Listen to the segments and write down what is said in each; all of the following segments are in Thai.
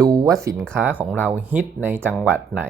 ดูว่าสินค้าของเราฮิตในจังหวัดไหน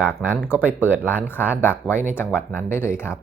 จากนั้นก็ไปเปิดร้านค้าดักไว้ในจังหวัดนั้นได้เลยครับ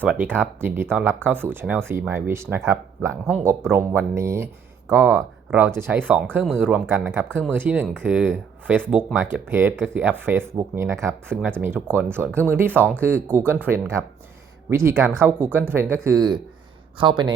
สวัสดีครับยินดีต้อนรับเข้าสู่ Channel C My Wish นะครับหลังห้องอบรมวันนี้ ก็เราจะใช้ 2 เครื่องมือรวมกันนะครับ เครื่องมือทีหนึ่1 คือ Facebook Marketplace ก็คือแอป Facebook นี้นะครับ ซึ่งน่าจะมีทุกคน ส่วนเครื่องมือที่ 2 คือ Google Trend ครับ วิธีการเข้า Google Trend ก็คือ เข้าไปใน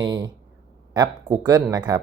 แอป Google นะครับ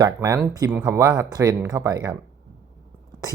จากนั้นพิมพ์คำว่า Trend เข้าไปครับ T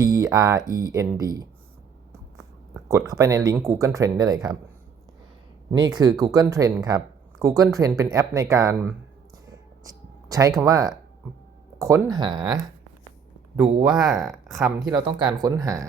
R E N D กดเข้าไปในลิงก์ Google Trend ได้เลยครับ นี่คือ Google Trend ครับ Google Trend เป็นแอปในการใช้คำว่าค้นหา ดูว่าคำที่เราต้องการค้นหา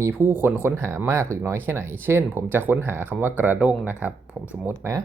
มีผู้คนค้นหามากหรือน้อยแค่ไหน เช่น ผมจะค้นหาคำว่ากระด้งนะครับ ผมสมมตินะ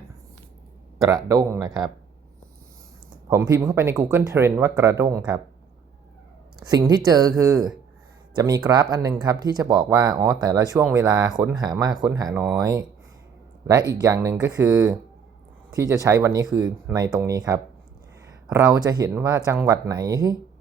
กระด้งนะครับ ผมพิมพ์เข้าไปใน Google Trend ว่ากระด้งครับ สิ่งที่เจอคือจะมีกราฟอันนึงครับที่จะบอกว่าอ๋อแต่ละช่วงเวลาค้นหามากค้นหาน้อย และอีกอย่างหนึ่งก็คือ ที่จะใช้วันนี้คือในตรงนี้ครับ เราจะเห็นว่าจังหวัดไหน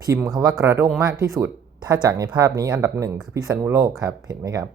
พิมพ์คำว่ากระด้งมากที่สุด ถ้าจากในภาพนี้อันดับหนึ่งคือพิษณุโลกครับเห็นไหมครับ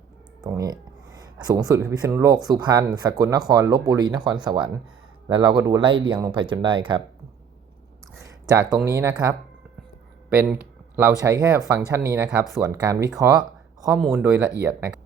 ตรงนี้สูงสุดคือพิษณุโลกสุพรรณสกลนครลบบุรีนครสวรรค์ แล้วเราก็ดูไล่เรียงลงไปจนได้ครับ จากตรงนี้นะครับ เป็นเราใช้แค่ฟังก์ชันนี้นะครับ ส่วนการวิเคราะห์ข้อมูลโดยละเอียดนะครับ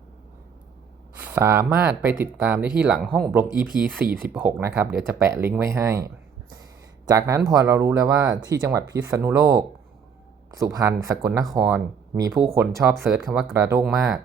สามารถไปติดตามได้ที่หลังห้องอบรม EP 46 นะครับ เดี๋ยวจะแปะลิงก์ไว้ให้ จากนั้นพอเรารู้แล้วว่าที่จังหวัดพิษณุโลก สุพรรณสกลนคร มีผู้คนชอบเซิร์ชคำว่ากระด้งมาก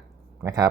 นะครับ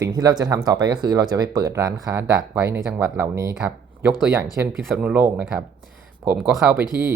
สิ่งที่เราจะทำต่อไปก็คือเราจะไปเปิดร้านค้าดักไว้ในจังหวัดเหล่านี้ครับ ยกตัวอย่างเช่น พิษณุโลกนะครับ ผมก็เข้าไปที่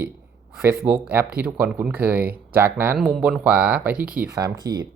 Facebook แอปที่ทุกคนคุ้นเคย จากนั้นมุมบนขวาไปที่ขีด 3 ขีด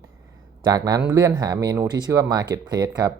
จากนั้นเลื่อนหาเมนูที่ชื่อว่า Marketplace ครับ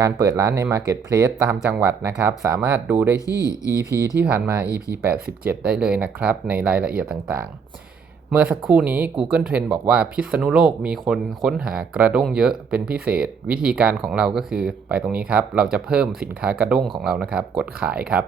การเปิดร้านใน Marketplace ตามจังหวัดนะครับ สามารถดูได้ที่ EP ที่ผ่านมา EP 87 ได้เลยนะครับ ในรายละเอียดต่างๆ เมื่อสักครู่นี้ Google Trend บอกว่าพิษณุโลกมีคนค้นหากระด้งเยอะเป็นพิเศษ วิธีการของเราก็คือไปตรงนี้ครับ เราจะเพิ่มสินค้ากระด้งของเรานะครับ กดขายครับ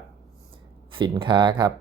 สินค้าครับ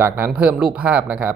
จากนั้นเพิ่มรูปภาพนะครับ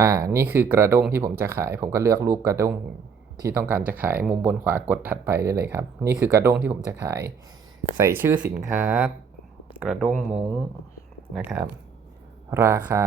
อ่า นี่คือกระด้งที่ผมจะขาย ผมก็เลือกรูปกระด้งที่ต้องการจะขายมุมบนขวากดถัดไปได้เลยครับ นี่คือกระด้งที่ผมจะขาย ใส่ชื่อสินค้า กระด้งมงนะครับ ราคา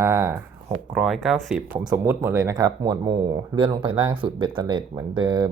690 ผมสมมุติหมดเลยนะครับ หมวดหมู่เลื่อนลงไปล่างสุดเบ็ดเตล็ดเหมือนเดิม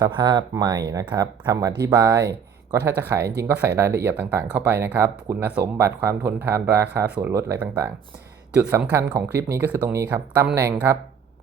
สภาพใหม่นะครับคำอธิบาย ก็ถ้าจะขายจริงก็ใส่รายละเอียดต่างๆ เข้าไปนะครับ คุณสมบัติความทนทานราคาส่วนลดอะไรต่างๆ จุดสำคัญของคลิปนี้ก็คือตรงนี้ครับตำแหน่งครับ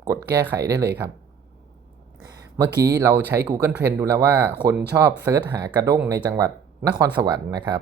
กดแก้ไขได้เลยครับ เมื่อกี้เราใช้ Google Trend ดูแล้วว่า คนชอบเซิร์ชหากระด้งในจังหวัดนครสวรรค์นะครับ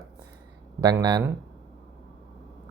ดังนั้น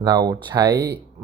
เราใช้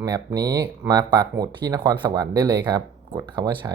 แมปนี้มาปักหมุดที่นครสวรรค์ได้เลยครับ กดคำว่าใช้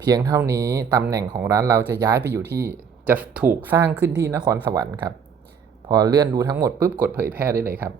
เพียงเท่านี้ตำแหน่งของร้านเราจะย้ายไปอยู่ที่ จะถูกสร้างขึ้นที่นครสวรรค์ครับ พอเลื่อนดูทั้งหมดปุ๊บกดเผยแพร่ได้เลยครับ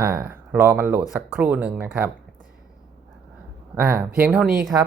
อ่า รอมันโหลดสักครู่หนึ่งนะครับ อ่า เพียงเท่านี้ครับ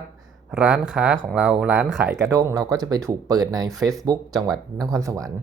ร้านค้าของเราร้านขายกระด้ง เราก็จะไปถูกเปิดใน Facebook จังหวัดนครสวรรค์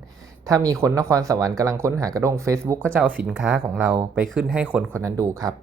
ถ้ามีคนนครสวรรค์กำลังค้นหากระด้ง Facebook ก็จะเอาสินค้าของเราไปขึ้นให้คนคนนั้นดูครับ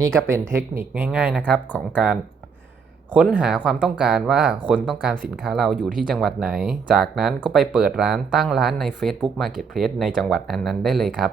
นี่ก็เป็นเทคนิคง่ายๆนะครับของการค้นหาความต้องการว่าคนต้องการสินค้าเราอยู่ที่จังหวัดไหน จากนั้นก็ไปเปิดร้านตั้งร้านใน Facebook Marketplace ในจังหวัดนั้นๆได้เลยครับ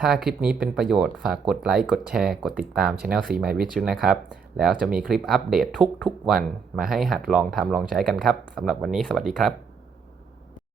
ถ้าคลิปนี้เป็นประโยชน์ฝากกดไลค์ กดแชร์ กดติดตาม Channel C My Wish นะครับ แล้วจะมีคลิปอัปเดตทุกๆวันมาให้หัดลองทำลองใช้กันครับสำหรับวันนี้สวัสดีครับ